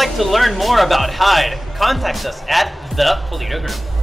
If you would like to learn more about Hyde, contact us at The Polito Group.